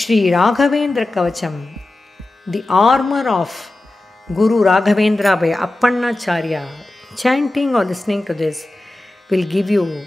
Sri Raghavendra Kavacham, the armor of Guru Raghavendra by Appannacharya, chanting or listening to this will give you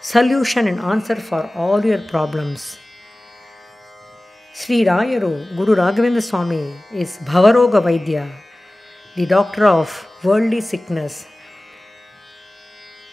solution and answer for all your problems. Sri Rayaru, Guru Raghavendra Swami, is Bhavaroga Vaidya, the doctor of worldly sickness.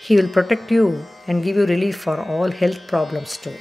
He will protect you and give you relief for all health problems too.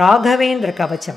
Kavacham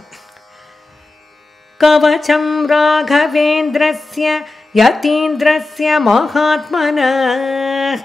कवचं राघवेन्द्रस्य यतीन्द्रस्य महात्मनः।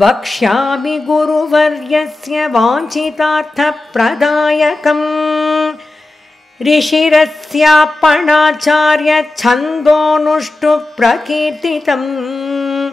वक्ष्यामि गुरुवर्यस्य वाञ्छितार्थप्रदायकम्। ऋषिरस्यापणाचार्यच्छन्दोनुष्टुप्रकीर्तितम्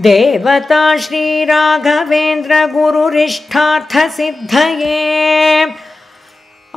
देवता श्रीराघवेन्द्रगुरुरिष्ठार्थसिद्धये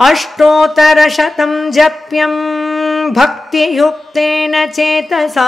अष्टोत्तरशतं जप्यं भक्तियुक्तेन चेतसा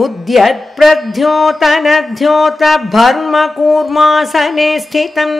उद्यत्प्रद्योतनद्योतभर्मकूर्मासने स्थितम्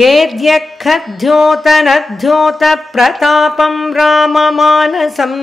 येद्यखद्योतनद्योतप्रतापं राममानसम्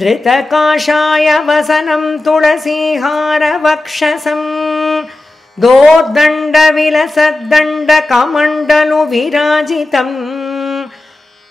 धृतकाषाय वसनं तुलसीहारवक्षसम् दोर्दण्डविलसद्दण्डकमण्डलुविराजितम्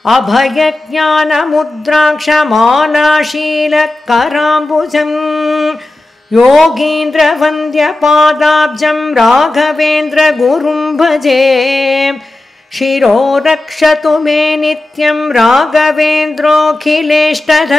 अभयज्ञानमुद्राक्षमानाशीलकराम्बुजम्। योगीन्द्रवन्द्यपादाब्जं राघवेन्द्रगुरुं भजे। शिरो रक्षतु मे नित्यं राघवेन्द्रोऽखिलेष्टध।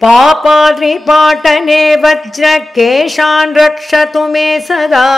पापाद्रिपाटने वज्रकेशान् रक्षतु मे सदा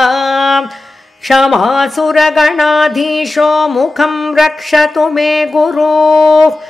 क्षमासुरगणाधीशो मुखं रक्षतु मे गुरो।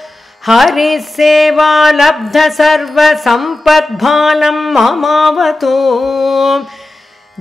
हरिसेवा लब्ध सर्वसम्पद्भालं ममावतु।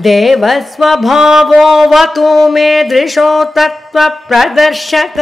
देवस्वभावोऽवतु मे दृशो तत्त्वप्रदर्शक।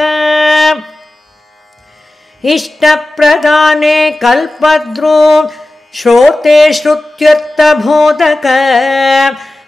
इष्टप्रदाने कल्पद्रो श्रोते श्रुत्युत्तबोधक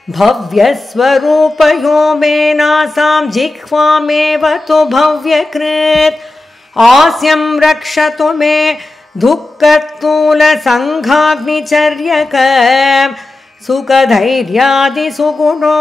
भव्यस्वरूपयो मे नासां जिह्वामेव तु भव्यकृत्। आस्यं रक्षतु मे दुःखतूलसङ्घाग्निचर्यक सुखधैर्यादिसुगुणो।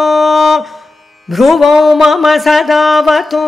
भ्रुवौ मम सदावतु।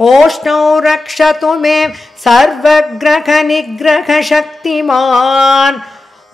ओष्णौ रक्षतु मे सर्वग्रहनिग्रहशक्तिमान्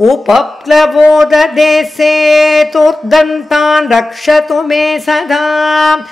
उपप्लवोददेशेतुर्दन्तान् रक्षतु मे सदा।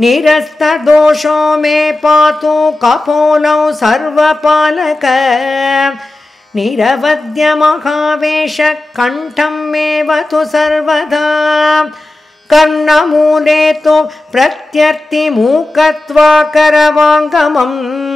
निरस्तदोषो मे पातु कपोलौ सर्वपालक। निरवद्यमहावेशकण्ठं मेवतु सर्वदा। कर्णमूले तु प्रत्यर्तिमूकत्वाकरवाङ्गमम्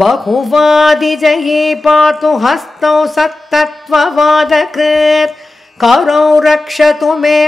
बहुवादिजयी पातु हस्तौ सत्तत्त्ववादकृत् करौ रक्षतु मे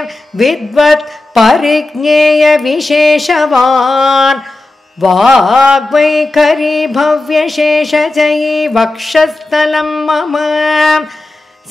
विद्वत् परिज्ञेयविशेषवान् वाग्वैखरी भव्यशेषजयी वक्षस्थलं मम।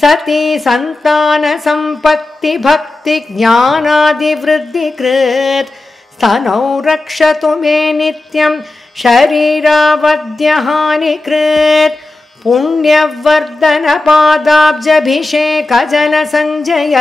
सती सन्तानसम्पत्तिभक्तिज्ञानादिवृद्धिकृत् स्तनौ रक्षतु मे नित्यं शरीरावद्यहानिकृत् पुण्यवर्धनपादाब्जभिषेकजलसञ्जय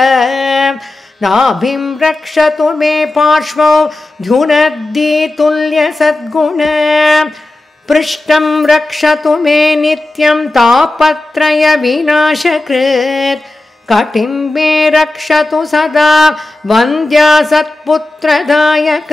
नाभिं रक्षतु मे पार्श्वौ ध्युनद्दितुल्यसद्गुण पृष्ठं रक्षतु मे नित्यं तापत्रयविनाशकृत्। कटिं मे रक्षतु सदा वन्द्या सत्पुत्रदायक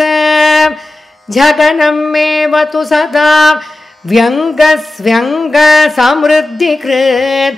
जगनं मेवतु सदा व्यङ्गस्व्यङ्गसमृद्धिकृत्।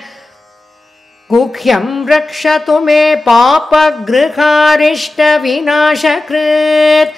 गुह्यं रक्षतु मे पापगृहारिष्टविनाशकृत्।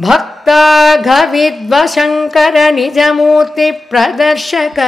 भक्ताघविद्वशङ्कर निजमूर्तिप्रदर्शक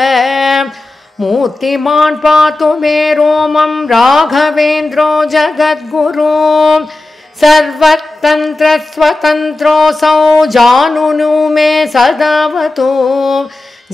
मूर्तिमान् पातु मे रोमं राघवेन्द्रो जगद्गुरु सर्वतन्त्रस्वतन्त्रोऽसौ जानुनु मे सदावतु।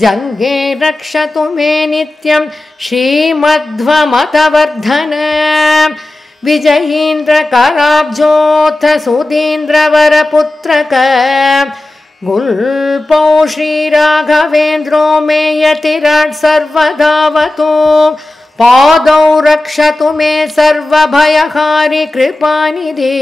जङ्गे रक्षतु मे नित्यं श्रीमध्वमतवर्धन। विजयीन्द्रकराब्जोऽथ सुधीन्द्रवरपुत्रक गुल्पौ श्रीराघवेन्द्रो मे यतिराट् सर्वदावतु पादौ रक्षतु मे सर्वभयहारि कृपानिधि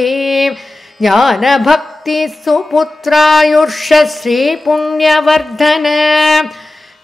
ज्ञानभक्तिः सुपुत्रायुर्ष श्रीपुण्यवर्धन।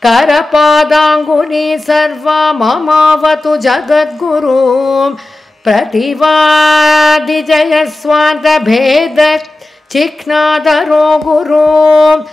करपादाङ्गुली सर्वा ममावतु जगद्गुरु। प्रतिवादिजयस्वान्तभेद चिह्नादरो गुरु।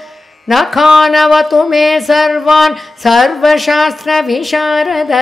न खानवतु मे सर्वान् सर्वशास्त्रविशारद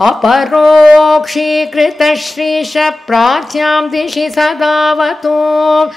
अपरोक्षीकृतश्रीश प्राच्यां दिशि सदावतु।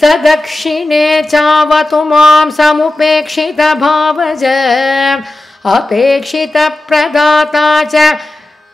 स दक्षिणे चावतु मां समुपेक्षितभावज। अपेक्षितप्रदाता च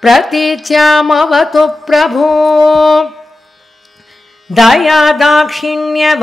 प्रतीच्यामवतु प्रभो। दया दाक्षिण्य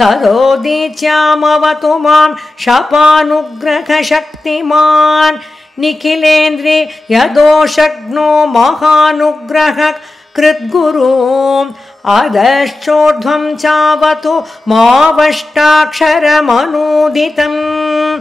वाक्पाटवमुखाङ्कित सदोदीच्यामवतु मां शपानुग्रहशक्तिमान्। निखिलेन्द्रि यदोषग्नो महानुग्रह कृद्गुरु। अधश्चोर्ध्वं चावतु मावष्टाक्षरमनूदितम्।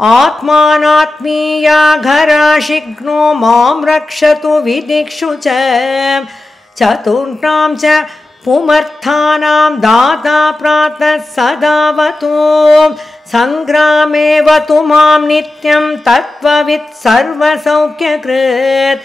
आत्मानात्मीया घराशिघ्नो मां रक्षतु विदिक्षु च। चतुर्णां च पुमर्थानां दाता प्रातः सदावतु। सङ्ग्रामेवतु मां नित्यं तत्त्ववित् सर्वसौख्यकृत्।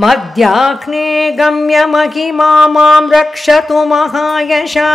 मध्याह्ने गम्यमहिमा मां रक्षतु महायशा।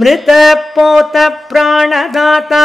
मृतपोतप्राणदाता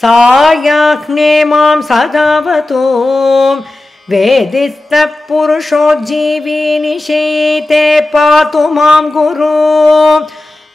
सायाह्ने मां सदावतु वेदिस्तपुरुषोज्जीवी निशीते पातु मां गुरु।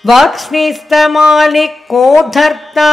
वक्ष्णिस्तमालिकोद्धर्ता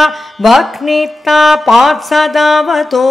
वक्निता पात्सदावतु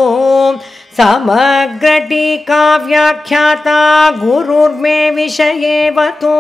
समग्रटीकाव्याख्याता गुरुर्मे विषयेवतु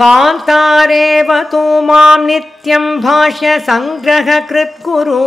कान्तारेवतु मां नित्यं भाष्यसङ्ग्रहकृत्कुरु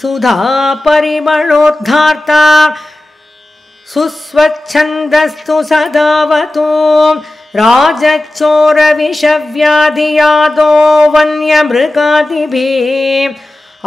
सुधा परिमळोद्धार्ता सुस्वच्छन्दस्तु सदावतु। राजचोरविषव्याधियादो वन्यमृगादिभिः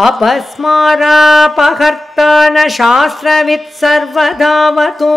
अपस्मारापहर्ता न शास्त्रवित् सर्वदावतु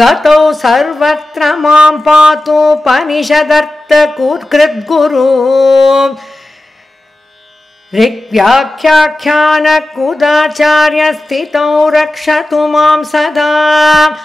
गतौ सर्वत्र मां पातोपनिषदर्थकृद्गुरु ऋग्व्याख्याख्यानकुदाचार्यस्थितौ रक्षतु मां सदा।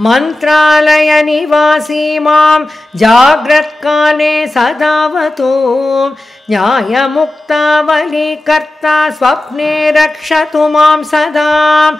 मन्त्रालयनिवासी मां जाग्रत्काले सदावतु। न्यायमुक्तावलीकर्ता स्वप्ने रक्षतु मां सदा।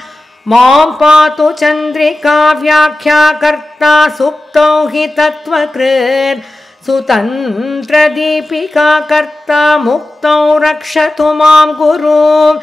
मां पातु चन्द्रिका व्याख्याकर्ता सुप्तौ हि तत्त्वकृत् सुतन्त्रदीपिका कर्ता मुक्तौ रक्षतु मां गुरु।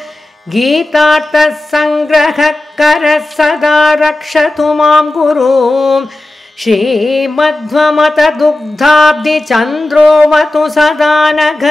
गीतार्थः सङ्ग्रहकरः सदा रक्षतु मां गुरु। श्रीमध्वमतदुग्धाब्धिचन्द्रोवतु सदा नघ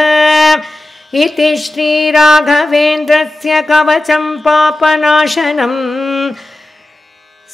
इति श्रीराघवेन्द्रस्य कवचं पापनाशनम्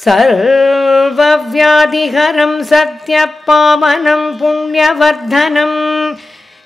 सर्वव्याधिहरं सत्यपावनं पुण्यवर्धनं।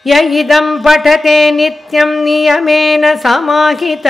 य इदं पठते नित्यं नियमेन समाहित।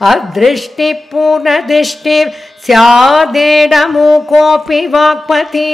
अदृष्टिपूर्णदृष्टिः स्यादेडमुकोऽपि वाक्पति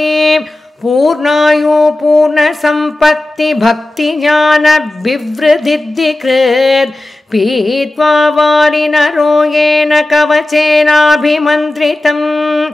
पूर्णायु पूर्णसम्पत्तिभक्तिज्ञानबिवृद्धिकृत् पीत्वा वारिनरो येन कवचेनाभिमन्त्रितम्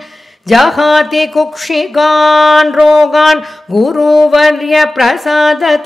जहाति कुक्षिगान् रोगान् गुरुवर्यप्रसादत।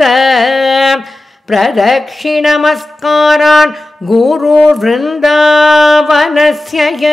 प्रदक्षिणमस्कारान् गुरुवृन्दावनस्य य।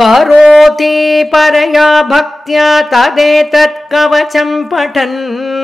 करोति परया भक्त्या तदेतत् कवचं पठन्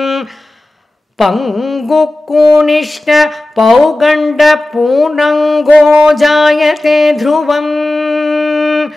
पङ्गुकूनिष्ठ पौगण्डपूर्णङ्गो जायते ध्रुवम्।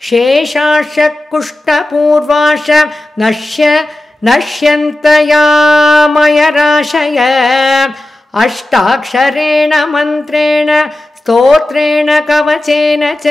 शेषाश कुष्ठपूर्वाश नश्य नश्यन्तयामयराशय। अष्टाक्षरेण मन्त्रेण स्तोत्रेण कवचेन च।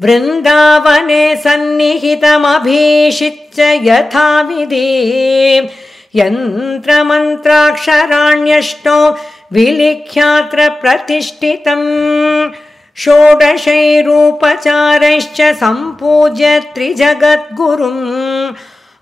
वृन्दावने सन्निहितमभीषिच्य यथाविधि यन्त्रमन्त्राक्षराण्यष्टो विलिख्यात्र प्रतिष्ठितम् षोडशैरूपचारैश्च सम्पूज्य त्रिजगद्गुरुम्।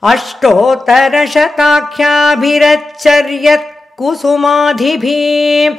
अष्टोत्तरशताख्याभिरच्चर्यत्कुसुमाधिभिः।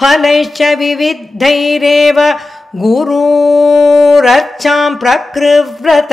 फलैश्च विविधैरेव गुरूरर्चां प्रकृव्रत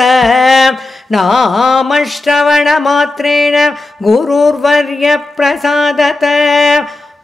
नामश्रवणमात्रेण गुरुर्वर्यप्रसादत।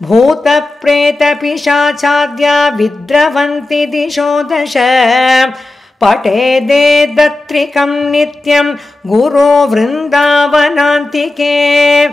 भूतप्रेतपिशाचाद्या विद्रवन्ति दिशो दश। पठेदे दत्रिकं नित्यं गुरो वृन्दावनान्तिके।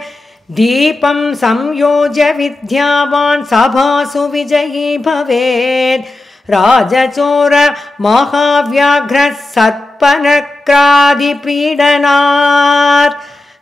दीपं संयोज्य विद्यावान् सभासु विजयी भवेत्। राजचोर महाव्याघ्रः सत्पनक्रादिपीडनात्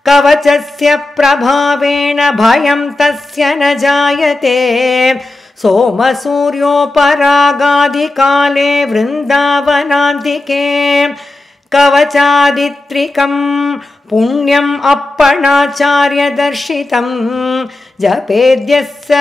कवचस्य प्रभावेण भयं तस्य न जायते। सोमसूर्योपरागादिकाले वृन्दावनान्तिके। कवचादित्रिकं पुण्यम् अपणाचार्यदर्शितं। जपेद्यस्य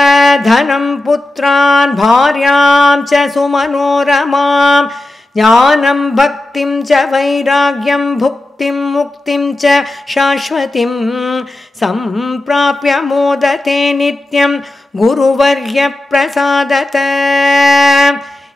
धनं पुत्रान् भार्यां च सुमनोरमां ज्ञानं भक्तिं च वैराग्यं भुक्तिं मुक्तिं च शाश्वतीं। सम्प्राप्य मोदते नित्यं गुरुवर्यप्रसादत।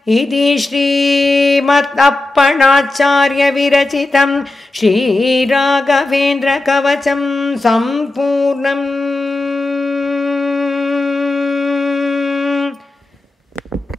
इति श्रीमदप्पणाचार्यविरचितं श्रीराघवेन्द्रकवचं सम्पूर्णम्।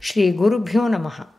श्रीगुरुभ्यो नमः